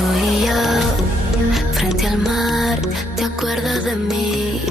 Tú y yo, frente al mar, ¿te acuerdas de mí?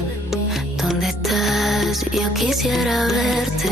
¿Dónde estás? Yo quisiera verte,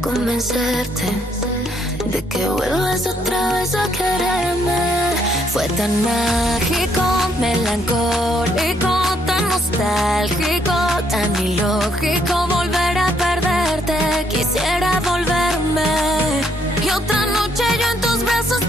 convencerte de que vuelvas otra vez a quererme. Fue tan mágico, melancólico, tan nostálgico, tan ilógico volver a perderte. Quisiera volverme y otra noche yo en tus brazos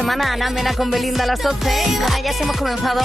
semana. Ana Mena con Belinda a las 12. Con ellas hemos comenzado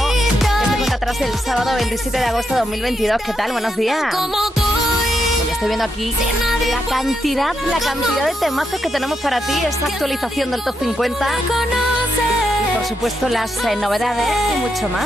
este atrás el sábado 27 de agosto de 2022. ¿Qué tal? Buenos días. Como tú y Bueno, estoy viendo aquí la cantidad, la cantidad de temazos que tenemos para ti. Esta actualización del top 50. me conoce. Por supuesto, las eh, novedades y mucho más.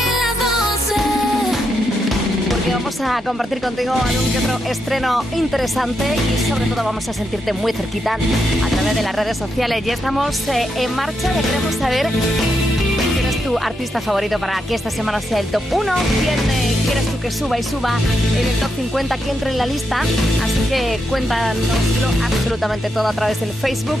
Vamos a compartir contigo algún que otro estreno interesante y sobre todo vamos a sentirte muy cerquita a través de las redes sociales. Ya estamos eh, en marcha, ya queremos saber quién es tu artista favorito para que esta semana sea el top 1, quién eh, quieres tú que suba y suba en el top 50, que entre en la lista. Así que cuéntanoslo absolutamente todo a través del Facebook.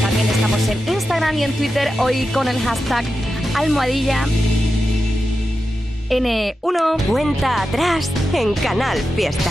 También estamos en Instagram y en Twitter hoy con el hashtag almohadilla N1. Cuenta atrás en Canal Fiesta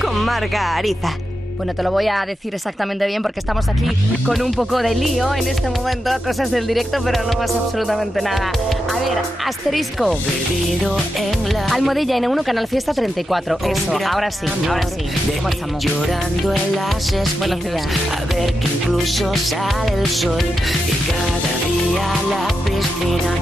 con Marga Ariza. Bueno, te lo voy a decir exactamente bien porque estamos aquí con un poco de lío en este momento, cosas del directo, pero no pasa absolutamente nada. A ver, asterisco. Perdido en la Almohadilla N1, Canal Fiesta 34. Eso, ahora sí, ahora sí. ¿Cómo estamos? Llorando en las Buenos días. A ver que incluso sale el sol Y cada día la piscina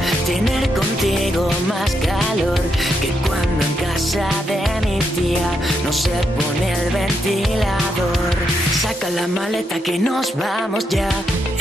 Tener contigo más calor Que cuando en casa de mi tía. No se pone el ventilador. Saca la maleta que nos vamos ya.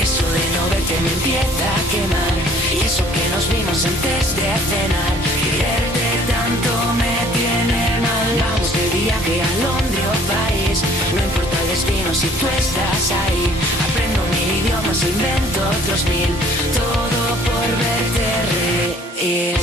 Eso de no verte me empieza a quemar. Y eso que nos vimos antes de cenar. Quererte tanto me tiene mal. Vamos de viaje a Londres o París. No importa el destino si tú estás ahí. Aprendo mil idiomas invento otros mil. Todo por verte reír.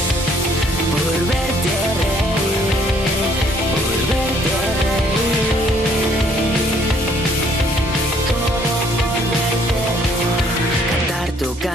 Por verte reír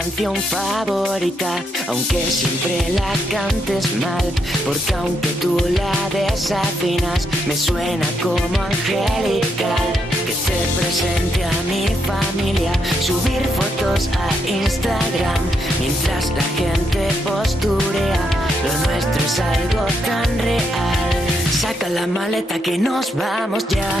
canción favorita, aunque siempre la cantes mal, porque aunque tú la desafinas, me suena como angelical. Que se presente a mi familia, subir fotos a Instagram, mientras la gente posturea, lo nuestro es algo tan real. Saca la maleta que nos vamos ya,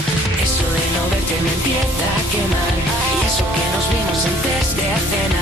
eso de no verte me empieza a quemar, y eso que nos vimos antes de cenar,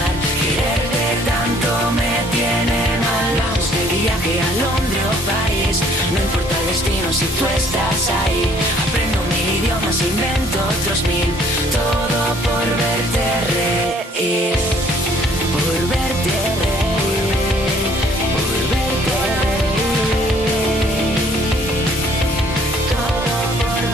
viaje a Londres o París, no importa el destino si tú estás ahí. Aprendo mil idiomas, invento otros mil, todo por verte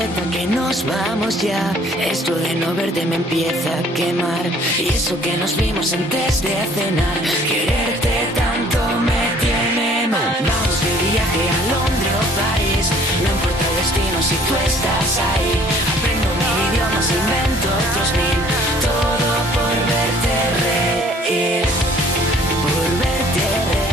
maleta que nos vamos ya. Esto de no verte me empieza a quemar. Y eso que nos vimos antes de cenar. Quererte tanto me tiene mal. Vamos de viaje a Londres o París. No importa el destino si tú estás ahí. Aprendo mil idiomas, invento otros mil. Todo por verte reír.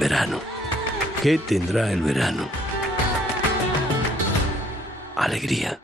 Verano. ¿Qué tendrá el verano? Alegría.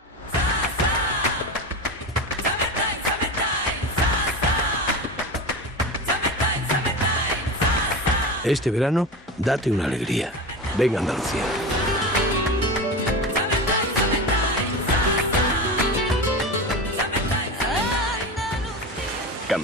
Este verano, date una alegría. Venga Andalucía.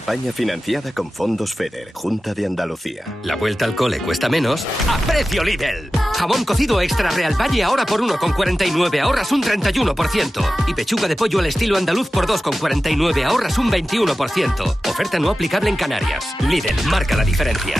Campaña financiada con fondos FEDER, Junta de Andalucía. La vuelta al cole cuesta menos a precio Lidl. Jamón cocido extra Real Valle ahora por 1,49 ahorras un 31%. Y pechuga de pollo al estilo andaluz por 2,49 ahorras un 21%. Oferta no aplicable en Canarias. Lidl marca la diferencia.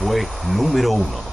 Fue número uno.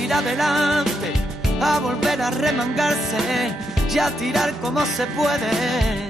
Seguir adelante, a volver a remangarse y a tirar como se puede.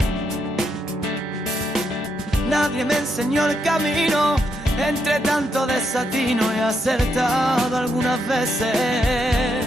Nadie me enseñó el camino, entre tanto desatino he acertado algunas veces.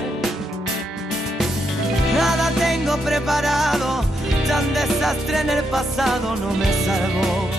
Nada tengo preparado, tan desastre en el pasado no me salvo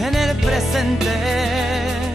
en el presente.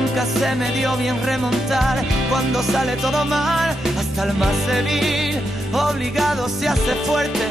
Nunca se me dio bien remontar cuando sale todo mal. Hasta el más débil, obligado se hace fuerte.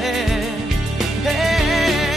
Eh,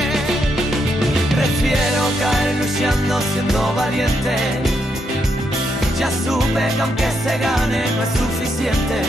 Prefiero caer luchando siendo valiente. Ya supe que aunque se gane no es suficiente.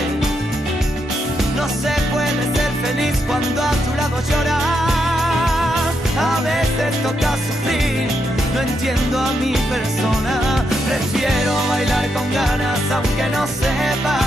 No se puede ser feliz cuando a tu lado lloras. A veces toca sufrir, no entiendo a mi persona. Prefiero bailar con ganas aunque no sepa.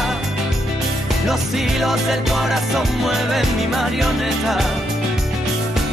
Los hilos del corazón mueven mi marioneta.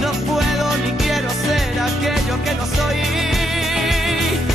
No puedo ni quiero ser aquello que no soy.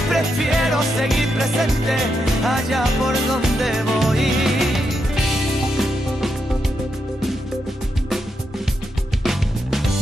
Prefiero seguir presente allá por donde voy.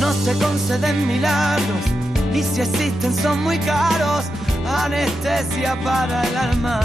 No se conceden milagros y si existen son muy caros. Anestesia para el alma.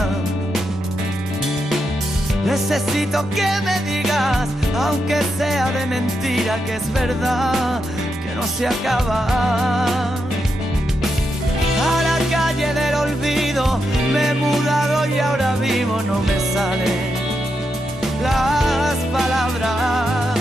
Necesito que me digas, aunque sea de mentira, que es verdad, que no se acaba. A la calle del olvido me he mudado y ahora vivo, no me salen las palabras.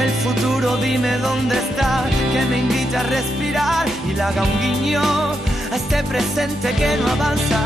El futuro dime dónde está, que me invita a respirar y le haga un guiño a este presente que no avanza.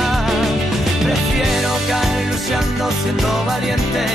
Prefiero caer luchando siendo valiente.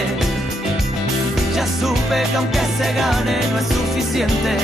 Ya supe que aunque se gane no es suficiente.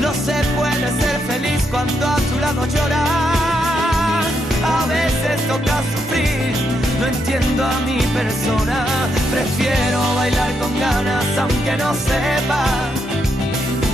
No se puede ser feliz cuando a tu lado llorar. A veces toca sufrir, no entiendo a mi persona. Prefiero bailar con ganas aunque no sepa.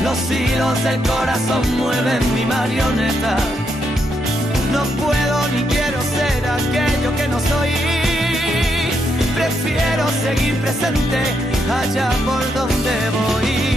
Los hilos del corazón mueven mi marioneta. No puedo ni quiero ser aquello que no soy. Prefiero seguir presente allá por donde voy.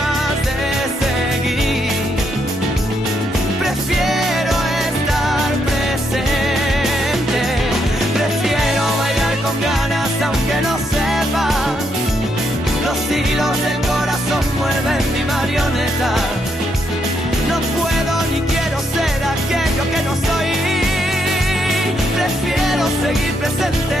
Presente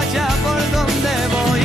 allá por donde voy.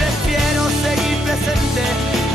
Prefiero seguir presente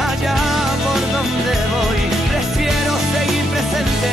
allá por donde voy. Prefiero seguir presente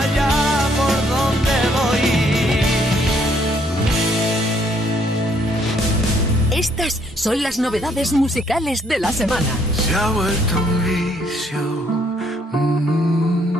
allá por donde voy. Estas son las novedades musicales de la semana. Se ha vuelto un vicio. mm,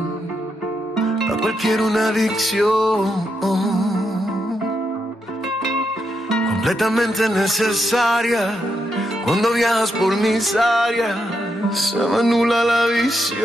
a cualquier una adicción. Completamente necesaria. Cuando viajas por mis áreas, se me anula la visión.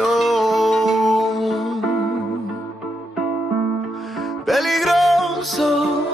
Peligroso.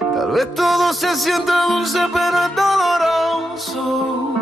Tal vez todo se sienta dulce, pero es doloroso.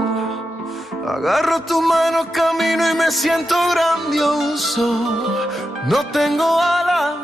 Agarro tu mano, camino y me siento grandioso. No tengo alas,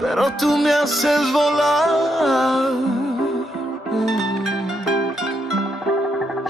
pero tú me haces volar.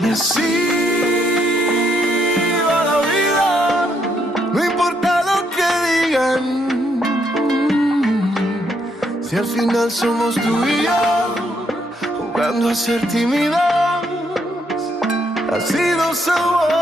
Y así va la vida, no importa lo que digan. Si al final somos tú y yo, jugando a ser tímidos, ha sido sabor.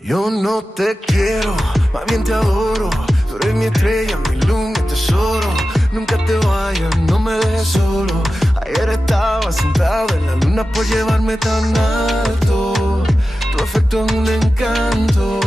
Yo no te quiero, más bien te adoro. Tú eres mi estrella, mi luz, mi tesoro. Nunca te vayas, no me dejes solo. Ayer estaba sentado en la luna por llevarme tan alto. Tu afecto es un encanto,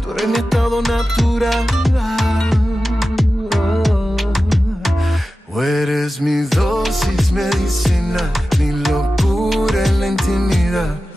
tú eres mi estado natural. O eres mi dosis medicina, mi locura en la intimidad.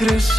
Deja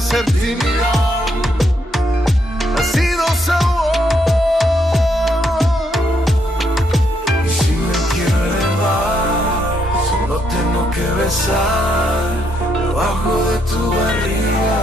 a ser tímido, ha sido sabor. Y si me quiero elevar, solo tengo que besar debajo de tu barriga.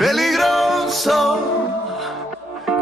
Peligroso,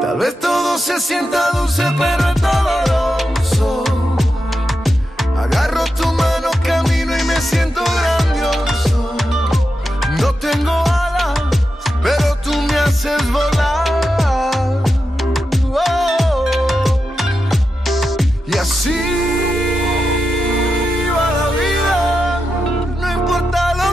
tal vez todo se sienta dulce,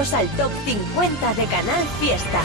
Al Top 50 de Canal Fiesta.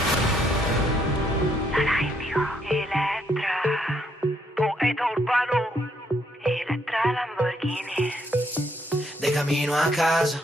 De camino a casa,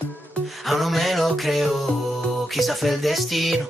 aún no me lo creo, quizá fue el destino,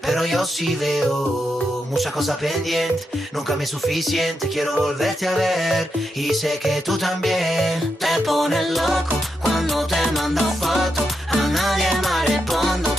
pero yo sí veo muchas cosas pendientes, nunca me es suficiente, quiero volverte a ver y sé que tú también te pones loco cuando te mando fotos, a nadie más respondo.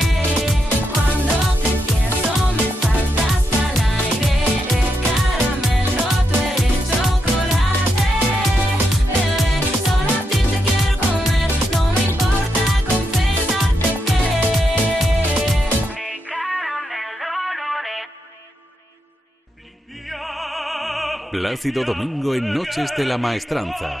Plácido Domingo en Noches de la Maestranza.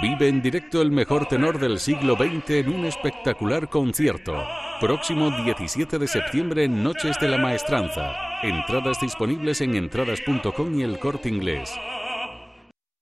Vive en directo el mejor tenor del siglo XX en un espectacular concierto. Próximo 17 de septiembre en Noches de la Maestranza. Entradas disponibles en entradas.com y el corte inglés.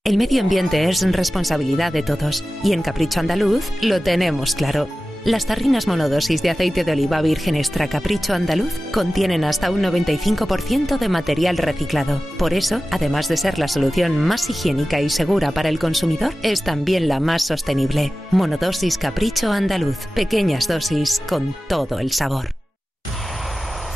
El medio ambiente es responsabilidad de todos y en Capricho Andaluz lo tenemos claro. Las tarrinas monodosis de aceite de oliva virgen extra capricho andaluz contienen hasta un 95% de material reciclado. Por eso, además de ser la solución más higiénica y segura para el consumidor, es también la más sostenible. Monodosis capricho andaluz. Pequeñas dosis con todo el sabor.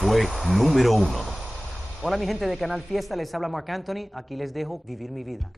Fue número uno. Hola mi gente de Canal Fiesta, les habla Marc Anthony. Aquí les dejo vivir mi vida.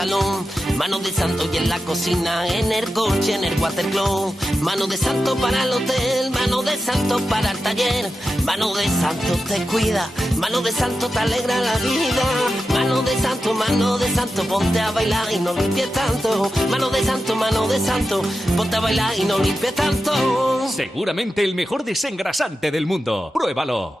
Bailar y no limpies tanto, mano de santo, mano de santo, ponte a bailar y no limpies tanto. Seguramente el mejor desengrasante del mundo. Pruébalo.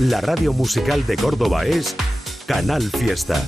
La radio musical de Córdoba es Canal Fiesta.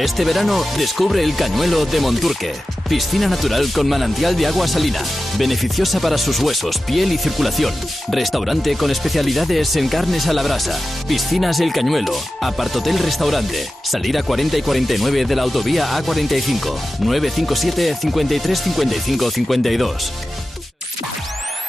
Este verano descubre el Cañuelo de Monturque. Piscina natural con manantial de agua salina. Beneficiosa para sus huesos, piel y circulación. Restaurante con especialidades en carnes a la brasa. Piscinas El Cañuelo. Apartotel Restaurante. Salir a 40 y 49 de la autovía A45. 957 53 55 52.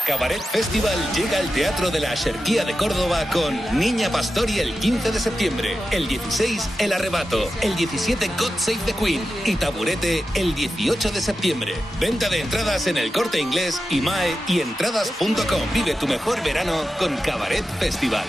Cabaret Festival llega al Teatro de la Axerquía de Córdoba con Niña Pastori el 15 de septiembre, el 16 El Arrebato, el 17 God Save the Queen y Taburete el 18 de septiembre. Venta de entradas en el Corte Inglés, IMAE y entradas.com. Vive tu mejor verano con Cabaret Festival.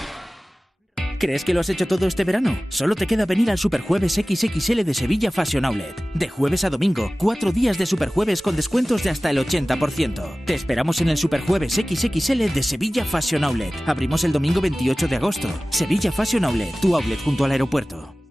¿Crees que lo has hecho todo este verano? Solo te queda venir al Superjueves XXL de Sevilla Fashion Outlet. De jueves a domingo, cuatro días de Superjueves con descuentos de hasta el 80%. Te esperamos en el Superjueves XXL de Sevilla Fashion Outlet. Abrimos el domingo 28 de agosto. Sevilla Fashion Outlet, tu outlet junto al aeropuerto.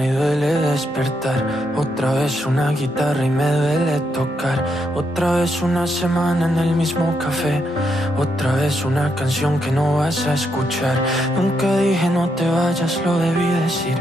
Y duele despertar. Otra vez una guitarra y me duele tocar. Otra vez una semana en el mismo café. Otra vez una canción que no vas a escuchar. Nunca dije no te vayas, lo debí decir.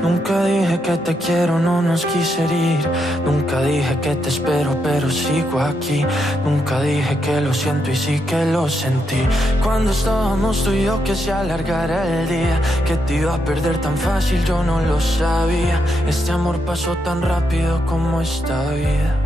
Nunca dije que te quiero, no nos quise ir. Nunca dije que te espero, pero sigo aquí. Nunca dije que lo siento y sí que lo sentí. Cuando estábamos tú y yo que se alargara el día, que te iba a perder tan fácil, yo no lo sabía. Este amor pasó tan rápido como esta vida.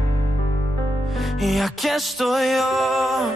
Y aquí estoy yo,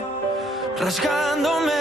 rasgándome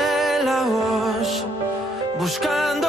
la voz, buscándote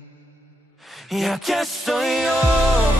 Y aquí estoy yo,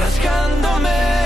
rasgándome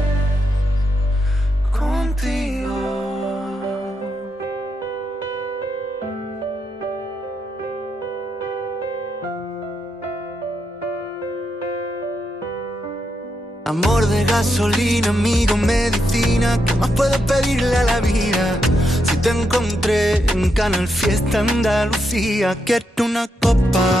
amigo, medicina, ¿qué más puedo pedirle a la vida? Si te encontré en Canal Fiesta Andalucía, quiero una copa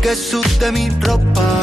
que suste mi ropa.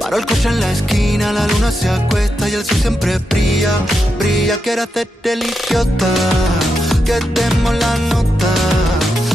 Paro el coche en la esquina, la luna se acuesta y el sol siempre brilla, brilla. Quiero hacerte el idiota, que demos la nota.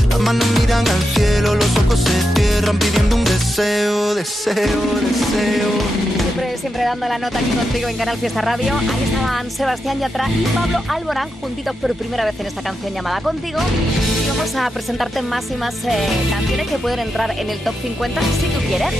Las manos miran al cielo, los ojos se cierran pidiendo un deseo, deseo, deseo. Siempre, siempre dando la nota aquí contigo en Canal Fiesta Radio. Ahí estaban Sebastián Yatra y Pablo Alborán juntitos por primera vez en esta canción llamada Contigo. Y vamos a presentarte más y más eh, canciones que pueden entrar en el top 50 si tú quieres.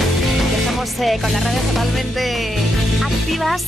Ya estamos eh, con las radios totalmente activas.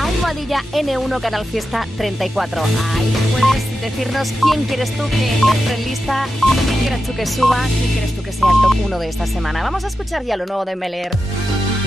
Almohadilla N1 Canal Fiesta 34. Ahí puedes decirnos quién quieres tú que entre en lista, quién quieres tú que suba, quién quieres tú que sea el top 1 de esta semana. Vamos a escuchar ya lo nuevo de Meler.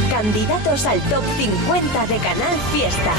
Candidatos al top 50 de Canal Fiesta.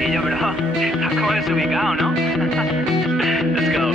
Y yo, bro, ¿cómo desubicado, no? Let's go.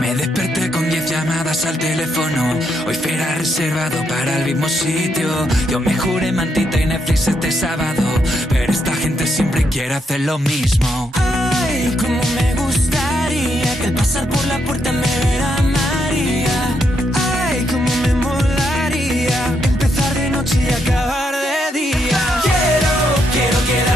Me desperté con 10 llamadas al teléfono. Hoy fuera reservado para el mismo sitio. Yo me juré mantita y Netflix este sábado. Pero esta gente siempre quiere hacer lo mismo. Ay, como me gustaría que al pasar por la puerta me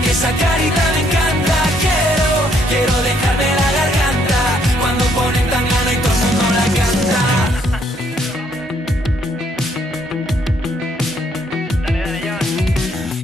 que esa carita me encanta. Quiero, quiero dejarme la garganta cuando ponen tangana y todo el mundo la canta.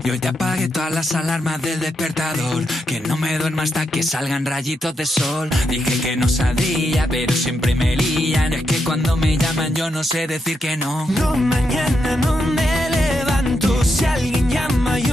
Yo ya apagué todas las alarmas del despertador. Que no me duerma hasta que salgan rayitos de sol. Dije que no sabía, pero siempre me lían. Es que cuando me llaman yo no sé decir que no. No, mañana no me levanto. Si alguien llama, yo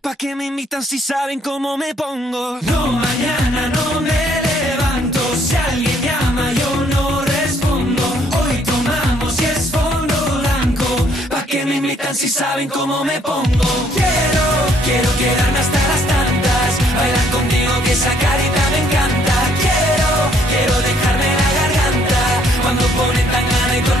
qué me invitan si saben cómo me pongo? No, mañana no me levanto. Si alguien llama, yo no respondo. Hoy tomamos y es fondo blanco. ¿Pa' qué me invitan si saben cómo me pongo. Quiero, quiero quedarme hasta las tantas, bailar contigo que esa carita me encanta. Quiero, quiero dejarme la garganta, cuando ponen tan gana y todo el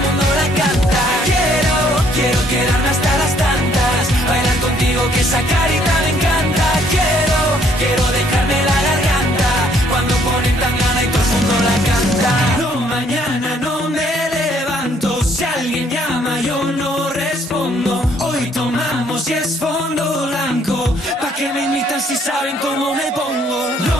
mundo la canta. Quiero, quiero quedarme hasta las tantas, bailar contigo que esa carita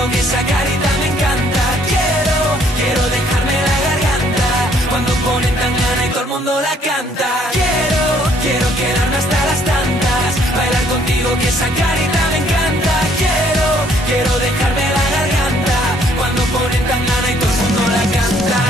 contigo que esa carita me encanta. Quiero, quiero dejarme la garganta, cuando ponen tan gana y todo el mundo la canta. Quiero, quiero quedarme hasta las tantas, bailar contigo que esa carita me encanta. Quiero, quiero dejarme la garganta, cuando ponen tan gana y todo el mundo la canta.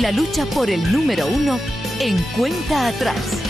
La lucha por el número uno en cuenta atrás.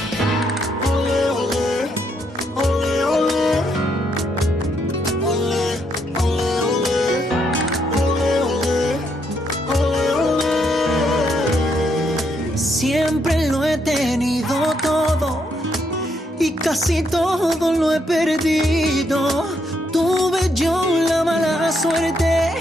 Casi todo lo he perdido. Tuve yo la mala suerte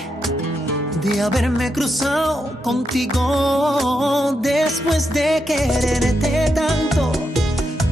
de haberme cruzado contigo después de quererte tanto.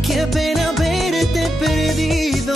Qué pena haberte perdido.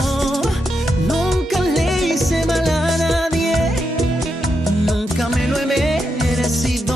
Nunca le hice mal a nadie, nunca me lo he merecido.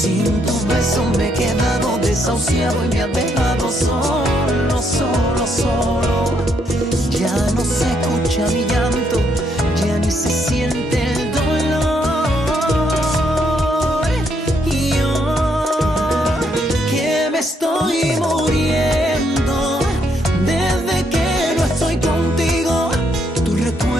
Sin tus besos me he quedado desahuciado y me has dejado solo, solo,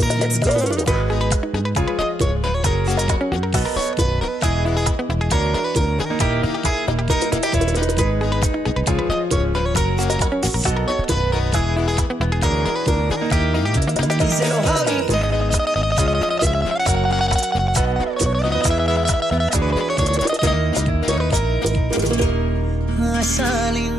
Let's go.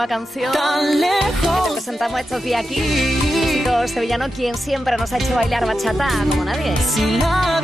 Nueva canción. Tan lejos Que te presentamos estos días aquí. Chico sevillano, quien siempre nos ha hecho bailar bachata como nadie. Si la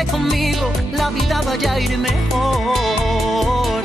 que conmigo la vida vaya a ir mejor.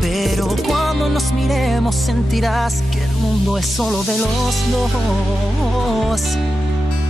Pero cuando nos miremos sentirás que el mundo es solo de los dos.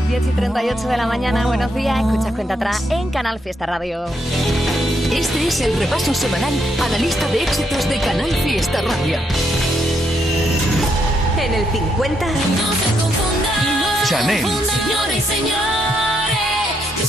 10 y 38 de la mañana, buenos días. Escuchas cuenta atrás en Canal Fiesta Radio. Este es el repaso semanal a la lista de éxitos de Canal Fiesta Radio. En el 50. Chanel. Señores y señores, yo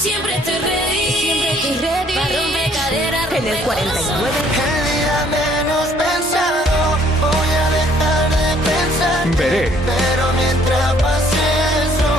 siempre estoy ready. Siempre estoy ready. Para romper caderas, En el 49. El día menos pensado, voy a dejar de pensar. Veré. Pero mientras pase eso,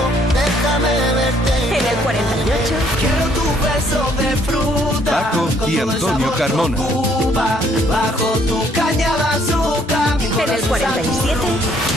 déjame verte. En el 48. Quiero tu beso de fruta. Paco y Antonio Carmona. Cuba, bajo tu caña de azúcar. En el corazón 47.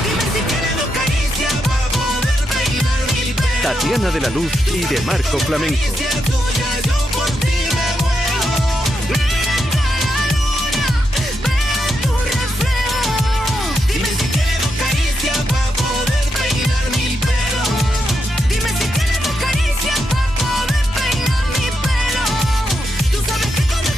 Tatiana de la Luz y de Marco Flamenco.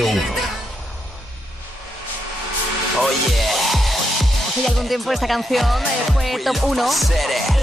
Número uno. Hace ya algún tiempo esta canción eh, fue top 1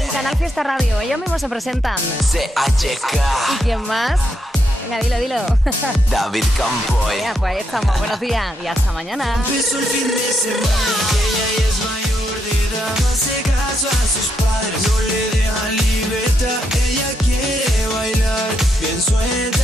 en Canal Fiesta Radio. Ellos mismos se presentan. ¿Y quién más? Venga, dilo, dilo. David Campoy. Ya, pues ahí estamos. Buenos días y hasta mañana. Empezó el fin de semana, ella ya es mayor de edad, no hace caso a sus padres, no le dejan libertad, ella quiere bailar bien suelta,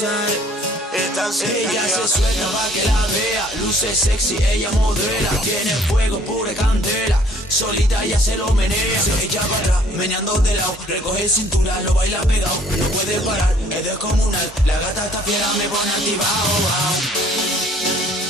Ella se suelta para que la vea. Luce sexy, ella modela. Tiene fuego, pura candela. Solita ella se lo menea. Se echa para atrás, meneando de lado. Recoge cintura, lo baila pegado. No puede parar, es descomunal. La gata está fiera, me pone activado. wow.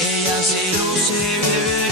Ella se luce, bebé,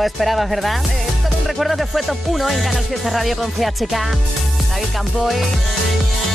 lo esperabas, ¿verdad? Eh, todo un recuerdo que fue top 1 en Canal Fiesta Radio con CHK. David Campoy.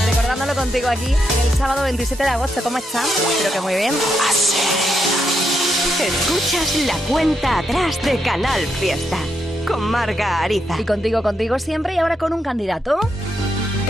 Recordándolo contigo aquí en el sábado 27 de agosto. ¿Cómo estás? Espero que muy bien. Escuchas la cuenta atrás de Canal Fiesta con Marga Ariza. Y contigo, contigo siempre y ahora con un candidato.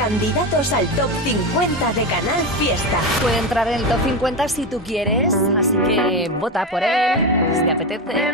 Candidatos al top 50 de Canal Fiesta. Puede entrar en el top 50 si tú quieres, así que vota por él, si te apetece.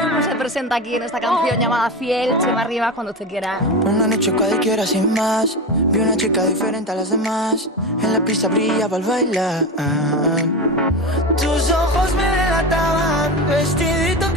¿Cómo se presenta aquí en esta canción llamada Fiel? Chema arriba cuando usted quiera. Una noche cualquiera sin más. Vi una chica diferente a las demás. En la pista brillaba al bailar. Tus ojos me delataban. Vestidito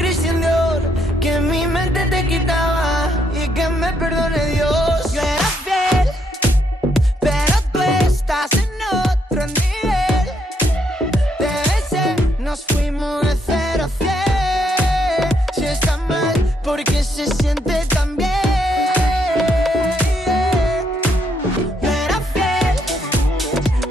porque se siente tan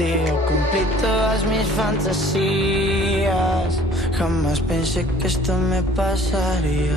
Contigo cumplí todas mis fantasías. Jamás pensé que esto me pasaría.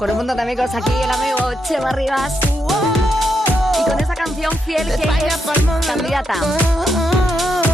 Con un montón de amigos aquí, el amigo Chema Rivas. Y con esa canción fiel que es candidata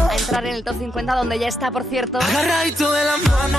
a entrar en el top 50, donde ya está, por cierto.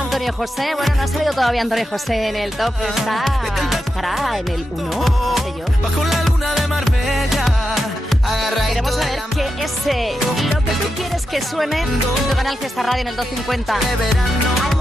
Antonio José. Bueno, no ha salido todavía Antonio José en el top, está, estará en el 1, no sé yo. Bajo la luna de Marbella. Queremos saber la que ese, lo que tú quieres que suene en tu canal Fiesta Radio en el 250.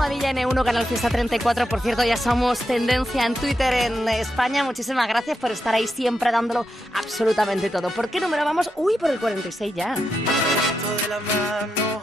Almohadilla N1, canal Fiesta 34. Por cierto, ya somos tendencia en Twitter en España. Muchísimas gracias por estar ahí siempre dándolo absolutamente todo. ¿Por qué número vamos? Uy, por el 46 ya.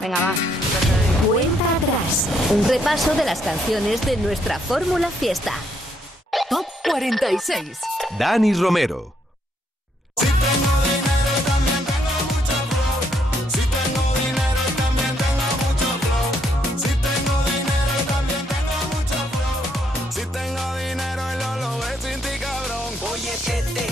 Venga, va. Cuenta atrás. Un repaso de las canciones de nuestra fórmula fiesta. Top 46. Dani Romero.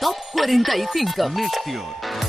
Top 45. Ey,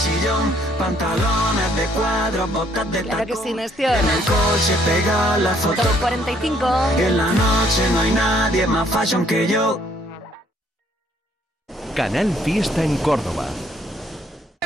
chillón, pantalones de cuadro, botas de Claro que sí. En el coche pega la foto Top 45. y en la noche no hay nadie más fashion que yo. Canal Fiesta en Córdoba.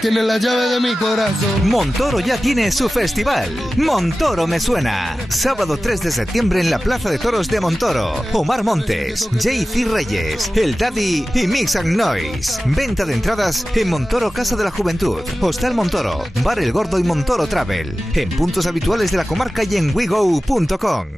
Tiene la llave de mi corazón. Montoro ya tiene su festival. Montoro me suena. Sábado 3 de septiembre en la Plaza de Toros de Montoro. Omar Montes, JC Reyes, El Daddy y Mix and Noise. Venta de entradas en Montoro Casa de la Juventud, Hostal Montoro, Bar El Gordo y Montoro Travel. En puntos habituales de la comarca y en wego.com.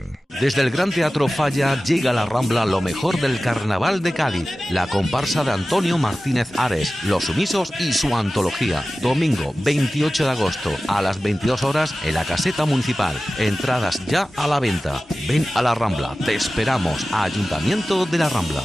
Desde el Gran Teatro Falla llega a la Rambla lo mejor del Carnaval de Cádiz, la comparsa de Antonio Martínez Ares, Los Sumisos y su antología. Domingo 28 de agosto a las 22 horas en la caseta municipal. Entradas ya a la venta. Ven a la Rambla, te esperamos. Ayuntamiento de la Rambla.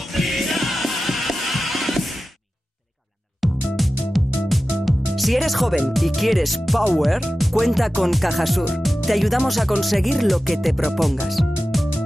Si eres joven y quieres power, cuenta con Cajasur. Te ayudamos a conseguir lo que te propongas.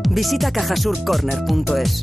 Visita cajasurcorner.es.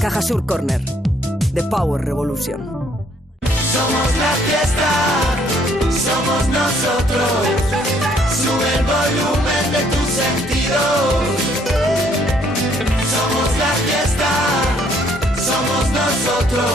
Cajasur Corner. The Power Revolution. Somos Sube el volumen de tus sentidos. Somos la fiesta, somos nosotros.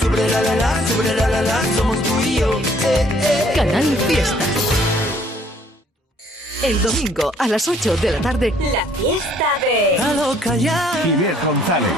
Sobre la la la, sobre la la la, somos tú y yo. Eh, eh. Canal Fiesta. El domingo a las 8 de la tarde. La fiesta de... Inés González.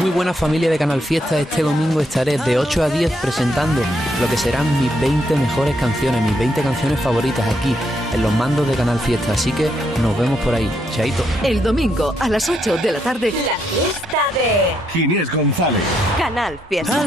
Muy buena familia de Canal Fiesta, este domingo estaré de 8 a 10 presentando lo que serán mis 20 mejores canciones, mis 20 canciones favoritas aquí en los mandos de Canal Fiesta, así que nos vemos por ahí. Chaito. El domingo a las 8 de la tarde. La fiesta de... Inés González. Canal Fiesta.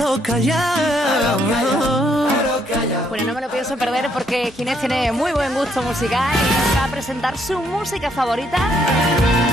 Bueno, no me lo pienso perder porque Ginés tiene muy buen gusto musical y va a presentar su música favorita,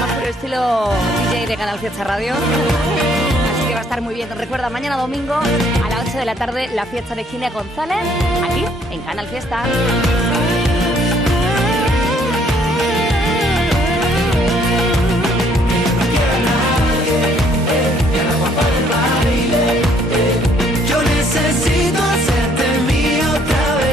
más el estilo DJ de Canal Fiesta Radio. Así que va a estar muy bien. Recuerda, mañana domingo a las 8 de la tarde la fiesta de Ginés González, aquí en Canal Fiesta.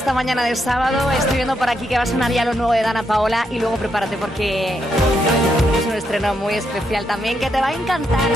Esta mañana de sábado. Estoy viendo por aquí que va a sonar ya lo nuevo de Dana Paola y luego prepárate porque es un estreno muy especial también que te va a encantar.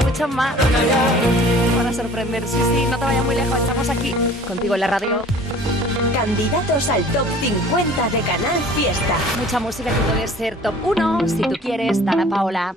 Y Mucho más. Te van a sorprender. Sí, sí, no te vayas muy lejos. Estamos aquí contigo en la radio. Candidatos al top 50 de Canal Fiesta. Mucha música que puede ser top 1 si tú quieres, Dana Paola.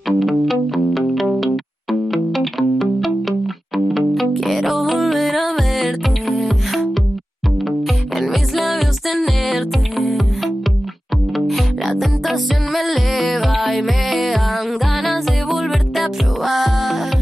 me eleva y me dan ganas de volverte a probar.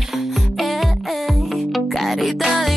Eh, eh, carita de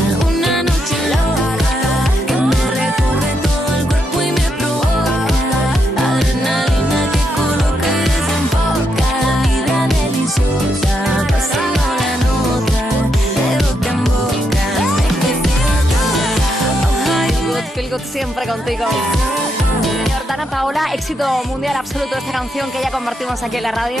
que aquí en la radio.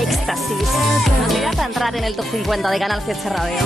Éxtasis. Candidata a entrar en el top 50 de Canal Fiesta Radio.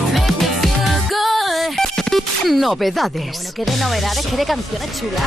Novedades. Bueno, qué de novedades, qué de canciones chulas.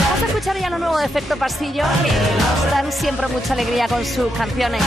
Vamos a escuchar ya lo nuevo de Efecto Pasillo, que nos dan siempre mucha alegría con sus canciones.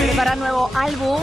Prepara nuevo álbum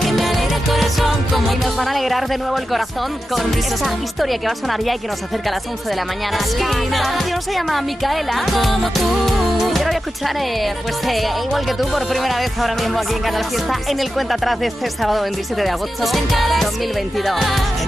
y nos van a alegrar de nuevo el corazón con esta historia que va a sonar ya y que nos acerca a las 11 de la mañana. La canción se llama Micaela. Y yo la voy a escuchar, eh, pues eh, igual que tú, por primera vez ahora mismo aquí en Canal Fiesta, en el cuenta atrás de este sábado 27 de agosto 2022.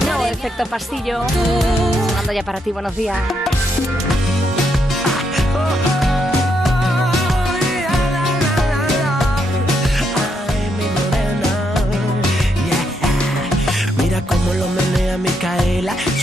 Nuevo Efecto Pasillo. Sonando ya para ti, buenos días.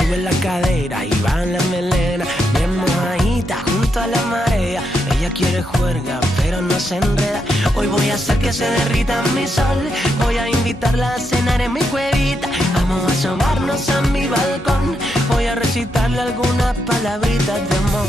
Sube la cadera y va en la melena, bien mojadita junto a la marea. Ella quiere juerga, pero no se enreda. Hoy voy a hacer que se derrita mi sol. Voy a invitarla a cenar en mi cuevita. Vamos a asomarnos a mi balcón. Voy a recitarle algunas palabritas de amor.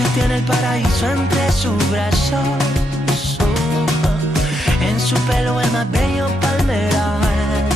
Él tiene el paraíso entre sus brazos. En su pelo el más bello palmeral.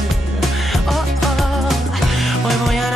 Oh, oh, hoy voy a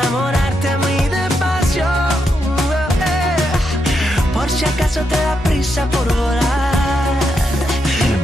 por volar.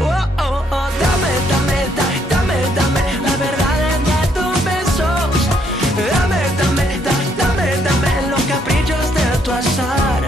Oh, oh, oh, dame, dame, da- dame, dame la verdad de tus besos. Dame, dame, da- dame, dame los caprichos de tu azar.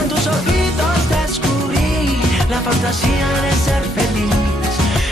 En tus ojitos descubrí la fantasía de ser feliz.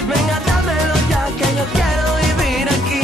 Venga, dámelo ya que yo quiero vivir aquí,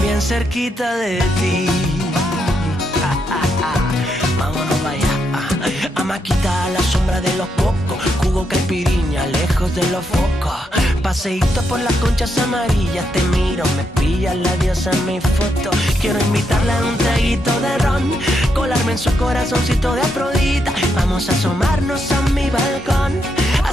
bien cerquita de ti. Vámonos vaya. A la sombra de los cocos, jugo caipiriña lejos de los focos. Paseíto por las conchas amarillas, te miro, me pilla la diosa en mi foto. Quiero invitarla a un traguito de ron, colarme en su corazoncito de Afrodita. Vamos a asomarnos a mi balcón, a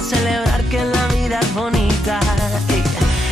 celebrar que la vida es bonita.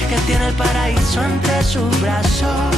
Que tiene el paraíso entre sus brazos.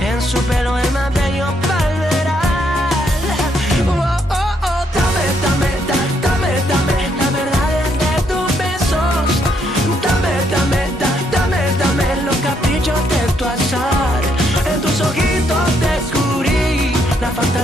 En su pelo el más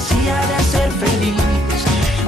fantasía de ser feliz.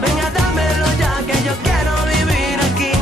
Venga, dámelo ya que yo quiero vivir aquí,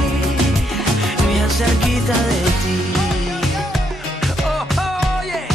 bien cerquita de ti. Oh, oh yeah.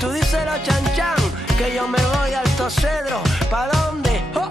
tú díselo chan chan, que yo me voy al cedro. ¿Pa dónde? Oh,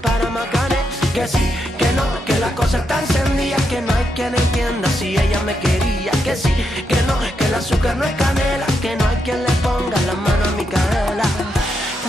para Macané, que sí, que no, que la cosa está encendida, que no hay quien entienda si ella me quería, que sí, que no, que el azúcar no es canela, que no hay quien le ponga la mano a mi cadera.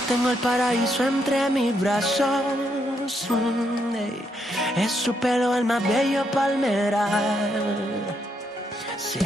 Tengo el paraíso entre mis brazos. mm. Es su pelo el más bello palmeral. Sí.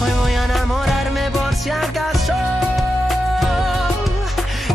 Hoy voy a enamorarme por si acaso.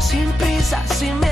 Sin prisa, sin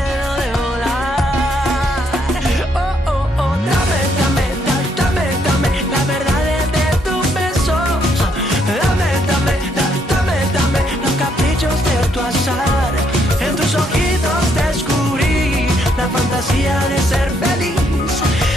fantasía de ser feliz.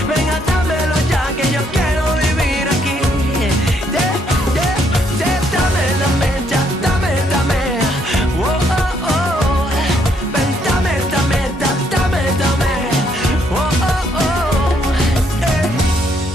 Venga, dámelo ya que yo quiero vivir aquí. Yeah, dame, dame, ya, dame, dame. Oh, oh, oh. Ven, dame, dame, da- dame, dame. Oh, oh, oh.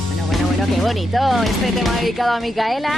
Bueno, bueno, bueno, qué bonito este tema dedicado a Micaela.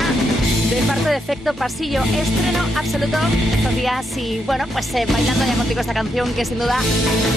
De parte de Efecto Pasillo, estreno absoluto estos días y bueno, pues eh, bailando ya contigo esta canción que sin duda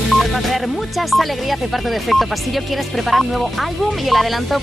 nos va a traer muchas alegrías de parte de Efecto Pasillo. Quieres preparar un nuevo álbum y el adelanto